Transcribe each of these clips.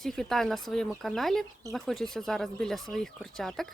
Всіх вітаю на своєму каналі. Знаходжуся зараз біля своїх курчаток.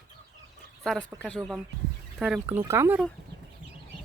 Зараз покажу вам. Перемкну камеру.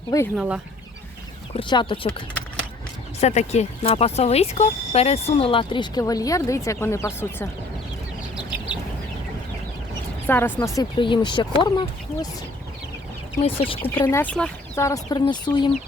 Вигнала курчаточок все-таки на пасовисько. Пересунула трішки вольєр. Дивіться, як вони пасуться. Зараз насиплю їм ще корму. Ось мисочку принесла. Зараз принесу їм.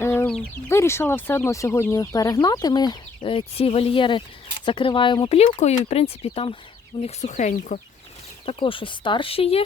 Е, Вирішила все одно сьогодні перегнати. Ми е, ці вольєри закриваємо плівкою і, в принципі, там у них сухенько. Також ось старші є.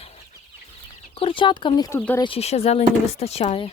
Курчатка, в них тут, до речі, ще зелені вистачає.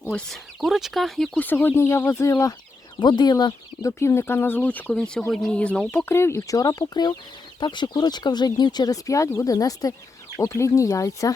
Ось курочка, яку сьогодні я возила, водила до півника на злучку. Він сьогодні її знову покрив і вчора покрив. Так що курочка вже днів через 5 буде нести оплідні яйця.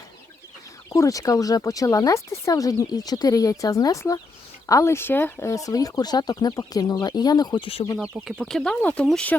Курочка вже почала нестися, вже 4 яйця знесла, але ще е, своїх курчаток не покинула. І я не хочу, щоб вона поки покидала, тому що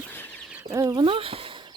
е, вона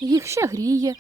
їх ще гріє,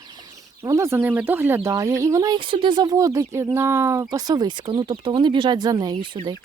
вона за ними доглядає, і вона їх сюди заводить на пасовисько. Ну, тобто вони біжать за нею сюди.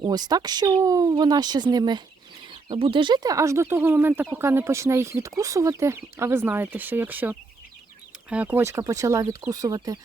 Ось так що вона ще з ними буде жити аж до того моменту, поки не почне їх відкусувати. А ви знаєте, що якщо е, квочка почала відкусувати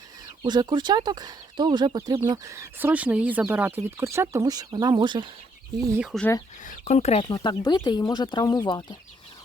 уже курчаток, то вже потрібно срочно її забирати від курчат, тому що вона може їх вже конкретно так бити і може травмувати.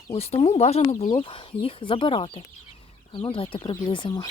Ось тому бажано було б їх забирати. А ну давайте приблизимо.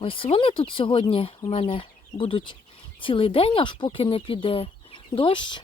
Ось вони тут сьогодні у мене будуть цілий день, аж поки не піде дощ.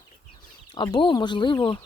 Або, можливо,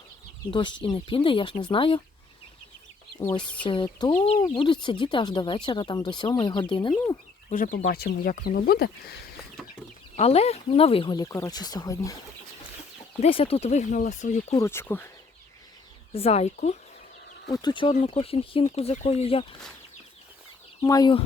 дощ і не піде, я ж не знаю. Ось, е, то будуть сидіти аж до вечора, там до сьомої години. Ну, вже побачимо, як воно буде. Але на виголі, коротше, сьогодні. Десь я тут вигнала свою курочку зайку, оту чорну кохінхінку, з якою я маю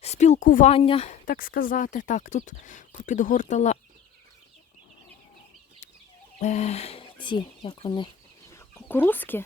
спілкування, так сказати. Так, тут попідгортала е, ці, як вони, кукурузки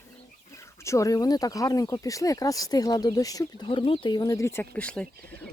вчора. І вони так гарненько пішли. Якраз встигла до дощу підгорнути, і вони дивіться, як пішли.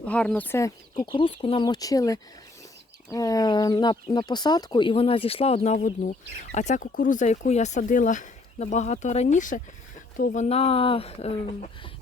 Гарно. Це кукурузку намочили е, на, на посадку, і вона зійшла одна в одну. А ця кукуруза, яку я садила набагато раніше, то вона е,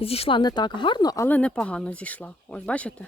зійшла не так гарно, але непогано зійшла. Ось бачите?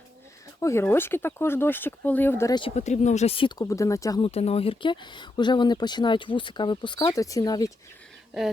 Огірочки також дощик полив. До речі, потрібно вже сітку буде натягнути на огірки. Уже вони починають вусика випускати. Ці навіть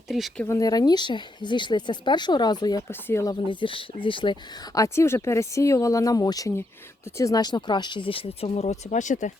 трішки вони раніше зійшли. Це з першого разу я посіяла, вони зійшли. А ці вже пересіювала намочені. То ці значно краще зійшли в цьому році. Бачите?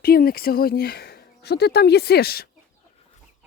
Півник сьогодні. Що ти там їсиш?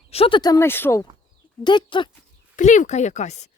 Що ти там знайшов? Де та плівка якась?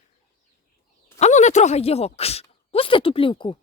Ану не трогай його. Кш! Пусти ту плівку.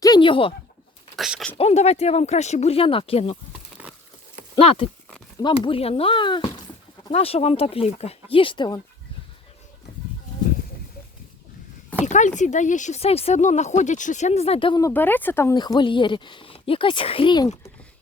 Кинь його. Кш, кш. Он давайте я вам краще бур'яна кину. На ти, вам бур'яна. Наша вам та плівка? Їжте он. І кальцій дає ще все, і все одно знаходять щось. Я не знаю, де воно береться там в них в вольєрі. Якась хрень.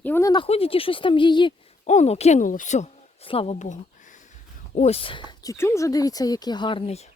І вони знаходять і щось там її. Оно, кинуло, все. Слава Богу. Ось, тютюн вже дивіться, який гарний.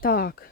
Так.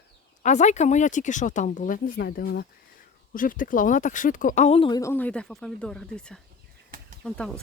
А зайка моя тільки що там була. Не знаю, де вона. Уже втекла. Вона так швидко. А воно, воно йде по помідорах, дивіться. Вон там,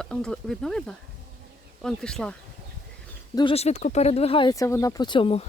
видно, видно? Вон пішла. Дуже швидко передвигається вона по цьому,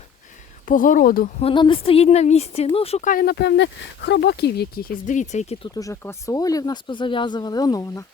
по городу. Вона не стоїть на місці. Ну, шукає, напевне, хробаків якихось. Дивіться, які тут уже квасолі в нас позав'язували. Воно вона.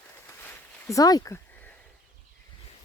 Зайка.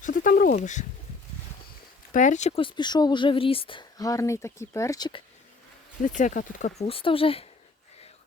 Що ти там робиш? Перчик ось пішов уже в ріст. Гарний такий перчик. Дивіться, яка тут капуста вже.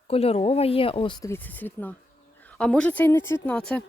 Кольорова є. Ось, дивіться, цвітна. А може це і не цвітна, це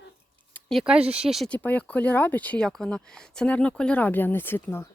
якась же ще, ще типу, як кольорабі, чи як вона? Це, мабуть, кольорабі, а не цвітна.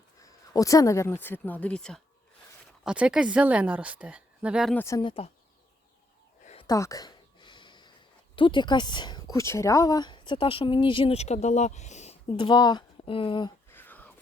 Оце, мабуть, цвітна, дивіться. А це якась зелена росте. Навірно, це не та. Так. Тут якась кучерява. Це та, що мені жіночка дала два е,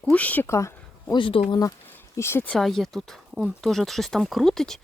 кущика. Ось до вона. І ще ця є тут. Он теж щось там крутить.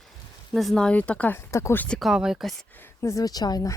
Не знаю, така також цікава якась незвичайна.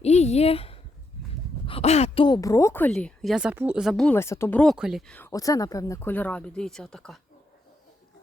І є. А, то броколі. Я забу... забулася, то броколі. Оце, напевне, кольорабі. Дивіться, отака.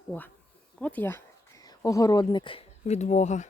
О, от я огородник від Бога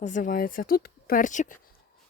називається. Тут перчик.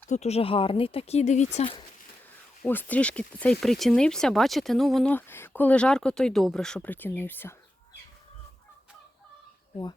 Тут уже гарний такий, дивіться. Ось трішки цей притінився, бачите, ну воно, коли жарко, то й добре, що притінився. О.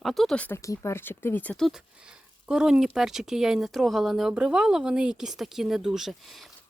А тут ось такий перчик. Дивіться, тут коронні перчики я й не трогала, не обривала, вони якісь такі не дуже.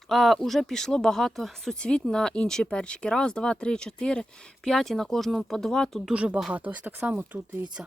А вже пішло багато суцвіт на інші перчики. Раз, два, три, чотири, п'ять і на кожному по два. Тут дуже багато. Ось так само тут, дивіться.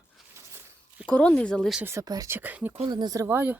Коронний залишився перчик. Ніколи не зриваю.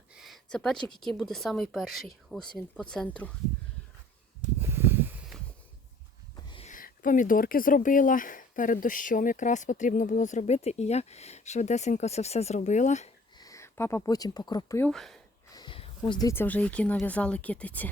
Це перчик, який буде самий перший. Ось він по центру. Помідорки зробила перед дощом, якраз потрібно було зробити, і я швидесенько це все зробила. Папа потім покропив. Ось дивіться, вже які нав'язали китиці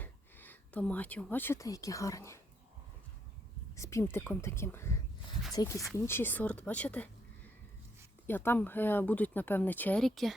томатів. Бачите, які гарні? З пімтиком таким. Це якийсь інший сорт, бачите? А там е, будуть, напевне, черіки.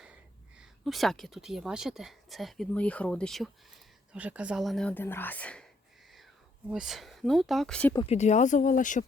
Ну, всякі тут є, бачите? Це від моїх родичів. Це вже казала не один раз. Ось. Ну так, всі попідв'язувала, щоб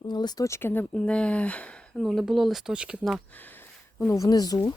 листочки не, не, ну, не було листочків на, ну, внизу.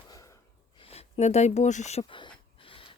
Не дай Боже, щоб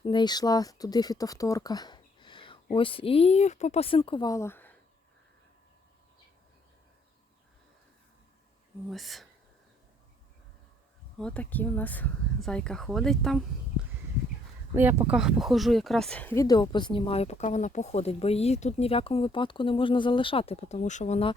не йшла туди фітовторка. Ось і попасинкувала. Ось. Отакі у нас зайка ходить там. Ну, я поки походжу, якраз відео познімаю, поки вона походить, бо її тут ні в якому випадку не можна залишати, тому що вона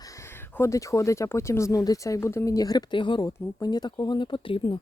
ходить, ходить, а потім знудиться і буде мені гребти город. Ну, мені такого не потрібно.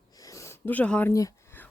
Дуже гарні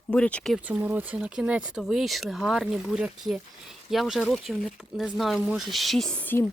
бурячки в цьому році. На кінець то вийшли, гарні буряки. Я вже років не, не знаю, може 6-7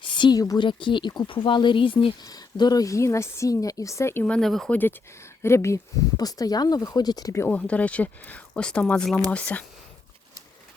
сію буряки і купували різні дорогі насіння і все, і в мене виходять рябі. Постоянно виходять рябі. О, до речі, ось томат зламався.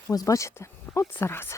Ось, бачите? От зараз.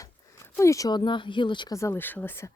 Ну нічого, одна гілочка залишилася.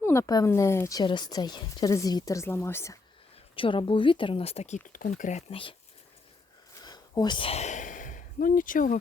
Ну, напевне, через цей, через вітер зламався. Вчора був вітер у нас такий тут конкретний. Ось. Ну нічого.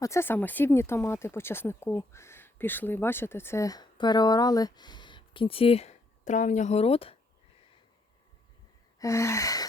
Оце самосівні томати по часнику пішли. Бачите, це переорали в кінці травня город,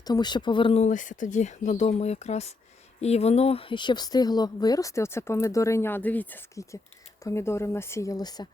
тому що повернулися тоді додому якраз. І воно ще встигло вирости. Оце помідореня. Дивіться, скільки помідорів насіялося.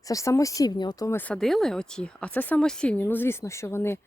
Це ж самосівні, ото ми садили оті, а це самосівні. Ну, звісно, що вони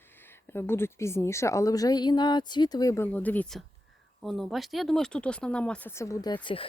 будуть пізніше, але вже і на цвіт вибило. Дивіться. Воно, бачите, я думаю, що тут основна маса це буде цих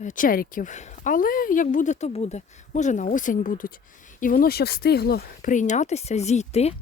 е, черіків. Але як буде, то буде. Може на осінь будуть. І воно ще встигло прийнятися, зійти.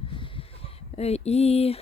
Е, І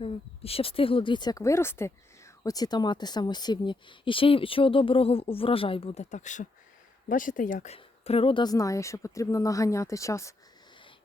е, ще встигло, дивіться, як вирости оці томати самосівні. І ще й чого доброго врожай буде. Так що, бачите як? Природа знає, що потрібно наганяти час.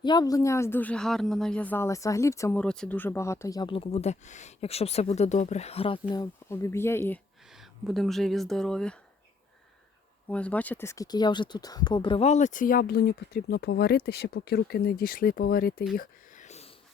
Яблуня ось дуже гарно нав'язалась. Взагалі в цьому році дуже багато яблук буде, якщо все буде добре. Град не обіб'є і будемо живі, здорові. Ось, бачите, скільки я вже тут пообривала цю яблуню, потрібно поварити, ще поки руки не дійшли поварити їх.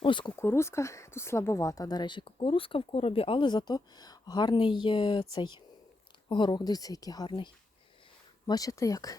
Ось кукурузка, тут слабовата, до речі, кукурузка в коробі, але зато гарний е, цей горох, дивіться, який гарний. Бачите, як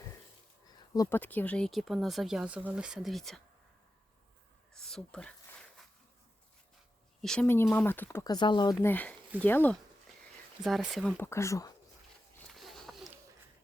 лопатки вже, які поназав'язувалися, дивіться. Супер. І ще мені мама тут показала одне діло. Зараз я вам покажу.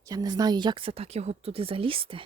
Я не знаю, як це так його туди залізти,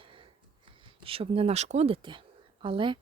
щоб не нашкодити, але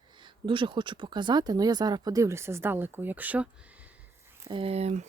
дуже хочу показати. Ну, я зараз подивлюся здалеку. Якщо е,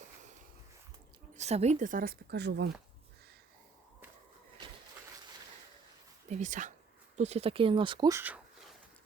все вийде, зараз покажу вам. Дивіться, тут є такий у нас кущ.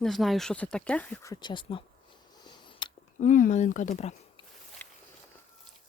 Не знаю, що це таке, якщо чесно. М, малинка добра.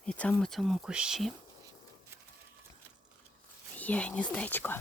І там у цьому кущі є гніздечко.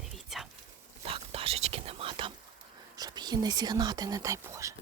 Дивіться. Так, пташечки нема там. Щоб її не зігнати, не дай Боже.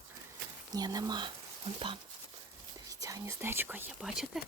Ні, нема. Вон там. Дивіться, гніздечко є, бачите?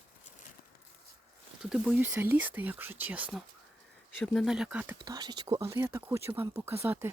Туди боюся лізти, якщо чесно. Щоб не налякати пташечку, але я так хочу вам показати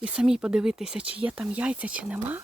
і самі подивитися, чи є там яйця, чи нема.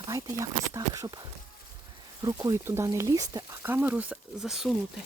Давайте якось так, щоб рукою туди не лізти, а камеру засунути.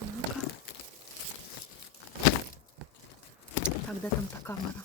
Ну-ка. Так, де там та камера?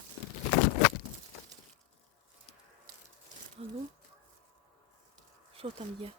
А ну, що там є?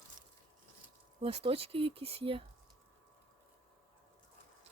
Листочки якісь є.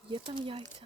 Є там яйця.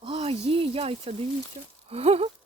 А, є яйця, дивіться.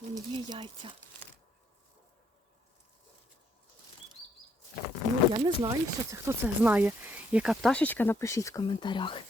Вон Є яйця. Ну, я не знаю, що це. Хто це знає? Яка пташечка, напишіть в коментарях.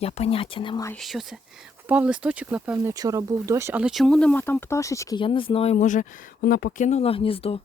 Я поняття не маю, що це. Впав листочок, напевне, вчора був дощ, але чому нема там пташечки, я не знаю. Може, вона покинула гніздо.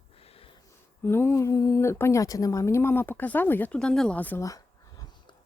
Ну, поняття немає. Мені мама показала, я туди не лазила.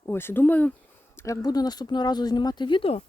Ось, думаю, як буду наступного разу знімати відео,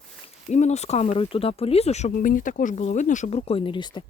іменно з камерою туди полізу, щоб мені також було видно, щоб рукою не лізти.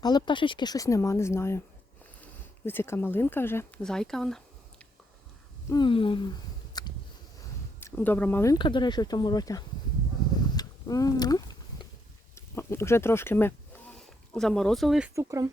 Але пташечки щось нема, не знаю. Ось яка малинка вже, зайка вона. Добра малинка, до речі, в цьому році. Вже трошки ми заморозили з цукром.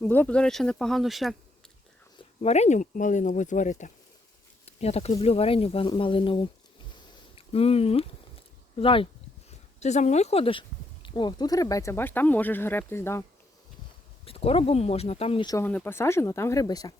Було б, до речі, непогано ще вареню малинову зварити. Я так люблю вареню ва- малинову. М. Зай, ти за мною ходиш? О, тут грибеться, бач, там можеш гребтись, да. Під коробом можна, там нічого не посаджено, там грибися.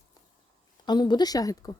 А ну будеш ягідку?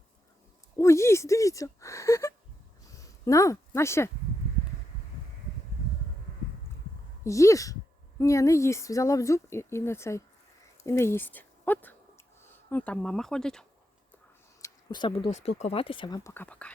О, їсть, дивіться. На, на ще. Їж. Ні, не їсть. Взяла в дзюб і, і не цей. І не їсть. От. Ну там мама ходить. Все буду спілкуватися. Вам пока-пока.